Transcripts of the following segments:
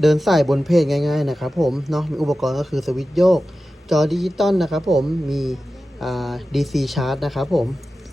เดินสายบนเพจง่าย ๆ นะครับผมเนาะมีอุปกรณ์ก็คือสวิตช์โยก จอดิจิตอลนะครับผมมีอ่า DC Charge นะครับผม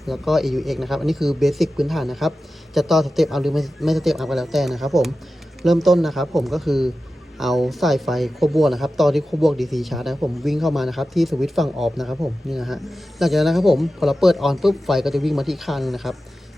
แล้วก็ AUX นะครับ อันนี้คือเบสิกพื้นฐานนะครับ จะต่อสเต็ปเอัพหรือไม่ไม่สเต็ปเอัพก็แล้วแต่นะครับผม เริ่มต้นนะครับผมก็คือเอาสายไฟขั้วบวกนะครับ ต่อที่ขั้วบวก DC Charge นะครับผมวิ่งเข้ามานะครับที่สวิตช์ฝั่งออฟนะครับผมนี่นะฮะ หลังจากนั้นนะครับผมพอเราเปิดออนปุ๊บไฟก็จะวิ่งมาที่ข้างนึงนะครับ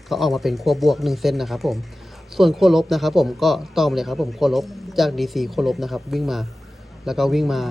ก็ออกมาเป็นขั้วบวก1เส้นนะครับผม ส่วนขั้วลบนะครับ ผมก็ต่อมาเลยครับ ผมขั้วลบจาก DC ขั้วลบนะครับ วิ่งมา แล้วก็วิ่งมา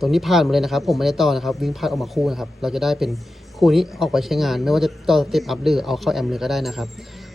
ตรงนี้ผ่านมาเลยนะครับ ผมไม่ได้ต่อนะครับ วิ่งผ่านออกมาคู่นะครับ เราจะได้เป็นคู่นี้ออกไปใช้งาน ไม่ว่าจะต่อสเต็ปอัพหรือเอาเข้าแอมเลยก็ได้นะครับ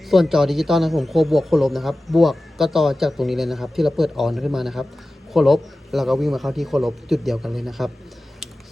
ส่วนจอดิจิตอลนะผมขั้วบวกขั้วลบนะครับ บวกก็ต่อจากตรงนี้เลยนะครับ ที่เราเปิดออนขึ้นมานะครับขั้วลบเราก็วิ่งมาเข้าที่ขั้วลบจุดเดียวกันเลยนะครับ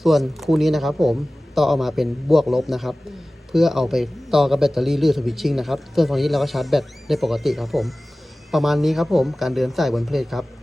ส่วนคู่นี้นะครับ ผมต่อออกมาเป็นบวกลบนะครับ พื่อเอาไปต่อกับแบตเตอรี่หรือสวิตชิ่งนะครับ ส่วนฝั่งนี้เราก็ชาร์จแบตได้ปกติครับผม ประมาณนี้ครับผม การเดินสายบนเพลทครับ